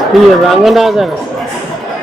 ஸ்ரீ ரங்கநாதர்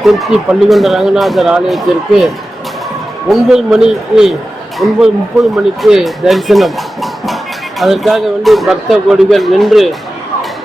திருச்சி பள்ளிகொண்ட ரங்கநாதர் ஆலயத்திற்கு ஒன்பது மணிக்கு ஒன்பது முப்பது மணிக்கு தரிசனம். அதற்காக வேண்டி பக்த கோடிகள் நின்று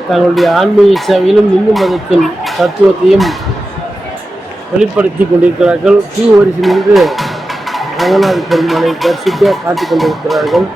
தங்களுடைய ஆன்மீக சேவையிலும் இந்து மதத்தின் தத்துவத்தையும் வெளிப்படுத்தி கொண்டிருக்கிறார்கள். தீ வரிசை நின்று ரங்கநாத பெருமானை தரிசிக்க காத்துக் கொண்டிருக்கிறார்கள்.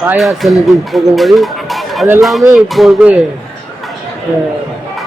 தாயார் சந்நிதி போகும் வழி அதெல்லாமே இப்பொழுது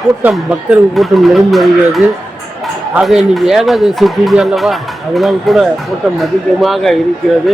கூட்டம் பக்தர்கள் கூட்டம் நெருங்கி வருகிறது. ஆக இன்னைக்கு ஏகாதசி தீதி அல்லவா? அதனால் கூட கூட்டம் அதிகமாக இருக்கிறது.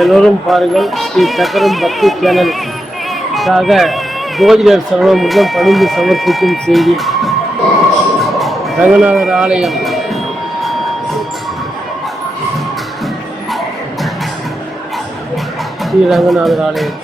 எல்லோரும் பாருங்கள் ஸ்ரீ சக்கரம் பக்தி சேனலுக்காக ஜோதிடர் சரவணமுகம் பணிந்து சமர்ப்பிக்கும் செய்தி. ரங்கநாதர் ஆலயம். ஸ்ரீ ரங்கநாதர் ஆலயம்.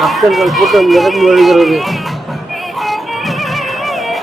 பக்தர்கள் கூட்டம் நிரம்பி வருகிறது?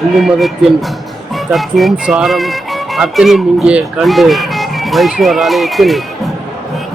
இந்து மதத்தின் தத்துவம் சாரம் அத்தனையும் இங்கே கண்டு வைஷ்ணவர் ஆலயத்தில்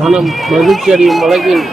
மனம் மகிழ்ச்சி அடையும் வழக்கில்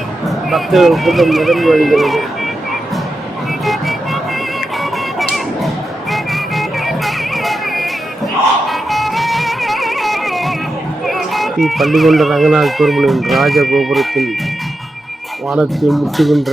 பக்தர்கள் கூட்டம் நிரம்பி வருகிறது? ஸ்ரீ பள்ளிகொண்ட ரங்கநாத பெருமனின் ராஜகோபுரத்தில் வானத்தை முட்டுகின்ற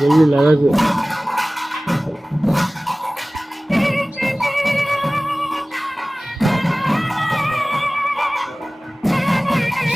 வெயில் அழகு.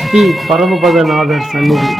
ஸ்ரீ பரமபதநாதர் சந்நிதி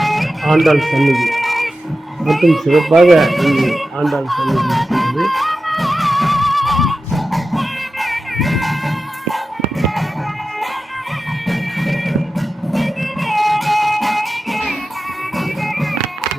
ஆண்டாள் சந்நிதி. மற்றும் சிறப்பாக இங்கு ஆண்டாள் சந்நிதி இருக்கிறது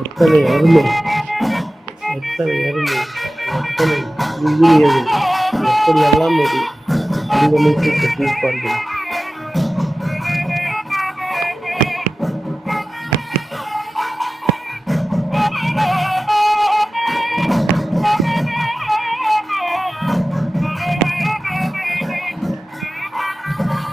எத்தனை அருமை. எத்தனை அருமை எத்தனை இனியது எப்படியெல்லாம் இது வடிவமைத்து கட்டியிருப்பார்கள்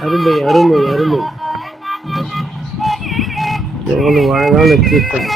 அருமை அருமை அருமை எவ்வளவு அழகான தீர்த்தம்.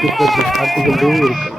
தீர்த்தத்தை பார்த்துக்கிட்டே இருக்கலாம்.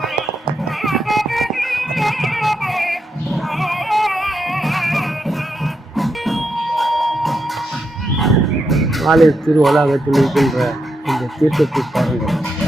ஆலய திருவளாகத்தில் இருக்கின்ற இந்த தீர்த்தத்தை பாருங்கள்.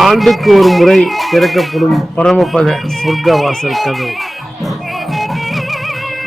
ஆண்டுக்கு ஒரு முறை திறக்கப்படும் பரமபத சொர்க்க வாசல் கதவு.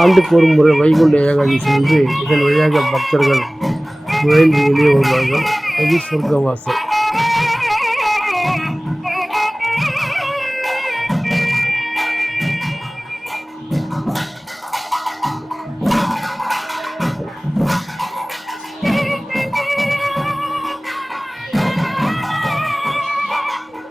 ஆண்டுக்கு ஒரு முறை வைகுண்ட ஏகாதசி என்று இதன் வழியாக பக்தர்கள் நுழைந்து வெளியே வருவார்கள். அது சொர்க்க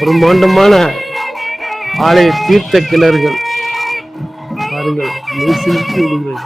பிரம்மாண்டமான ஆலய தீர்த்த கிணறுகள். பாருங்கள் மெய்சிலிர்த்து விடுங்கள்.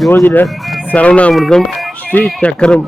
ஜோதிடர் சரவணாமிர்தம் ஸ்ரீ சக்கரம்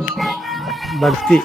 பக்தி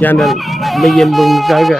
சேனல். இல்லை என்பதற்காக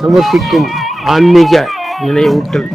சமர்ப்பிக்கும் ஆன்மீக நினைவூட்டல்.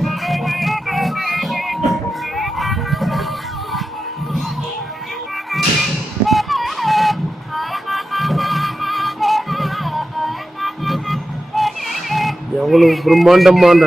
எவ்வளவு பிரம்மாண்டமான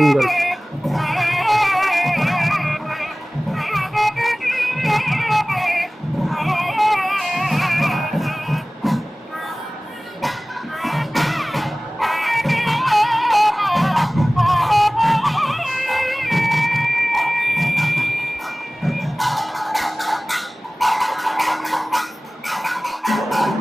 உங்கள்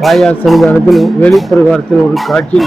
ராயா சன்னிதானத்தில் வெளிப்பிரகாரத்தில் ஒரு காட்சி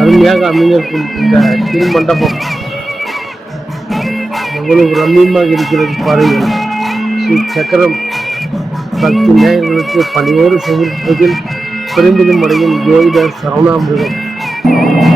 அருமையாக அமைந்திருக்கும் இந்த திருமண்டபம். எவ்வளவு ரம்மியமாக இருக்கிறது பாருங்கள். ஸ்ரீ சக்கரம் பக்தி நேயர்களுக்கு பணியோடு சமர்ப்பதில் பெருமிதம் அடையும் ஜோதிடர் சரவணாமிருகம்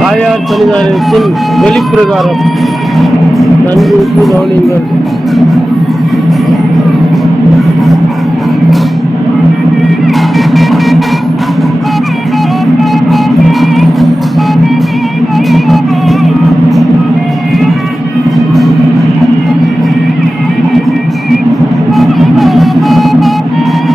தாயார் சன்னிதானத்தின் வெளிப்பிரகாரம் நன்கு கவனிங்கள்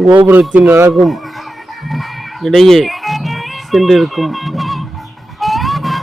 கோபுரத்தின் அழகும் இடையே சென்றிருக்கும்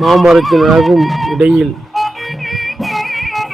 மாமரத்தின் அழகும் இடையில்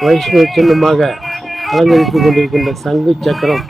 வைஷ்ணவ சின்னமாக அலங்கரித்துக் கொண்டிருக்கின்ற சங்கு சக்கரம்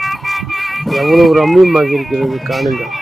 எவ்வளவு ரம்மியமாக இருக்கிறது காணுங்கள்.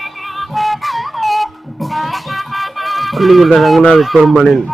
பள்ளியுள்ள ரங்கநாத பெருமானின்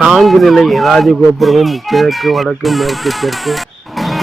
நான்கு நிலை ராஜகோபுரமும் கிழக்கு வடக்கு மேற்கு தெற்கு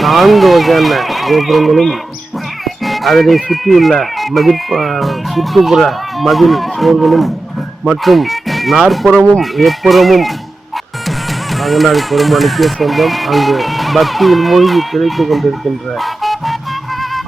நான்கு வகையான கோபுரங்களும் அதனை சுற்றியுள்ள மதிர் சுற்றுப்புற மதில் சுவர்களும் மற்றும் நாற்புறமும் எப்புறமும் ரங்கநாத பெருமானுக்கே சொந்தம். அங்கு பக்தியில் மூழ்கி திளைத்து கொண்டிருக்கின்ற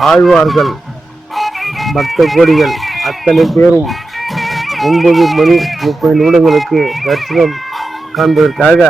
ஆழ்வார்கள் பக்த கோடிகள் அத்தனை பேரும் ஒன்பது மணி முப்பது நிமிடங்களுக்கு தரிசனம் காண்பதற்காக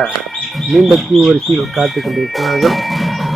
நீண்ட கியூ வரிசையில் காத்துக் கொண்டிருக்கிறார்கள்.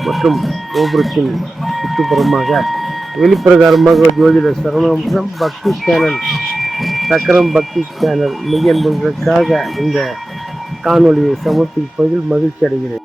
மற்றும் கோபுரத்தின் சுற்றுப்புறமாக வெளிப்பிரகாரமாக ஜோதிட சரணாம்சம் பக்தி சேனல் சக்கரம் பக்தி சேனல் மிக என்பதற்காக இந்த காணொலியை சமர்ப்பிப்பதில் மகிழ்ச்சி அடைகிறேன்.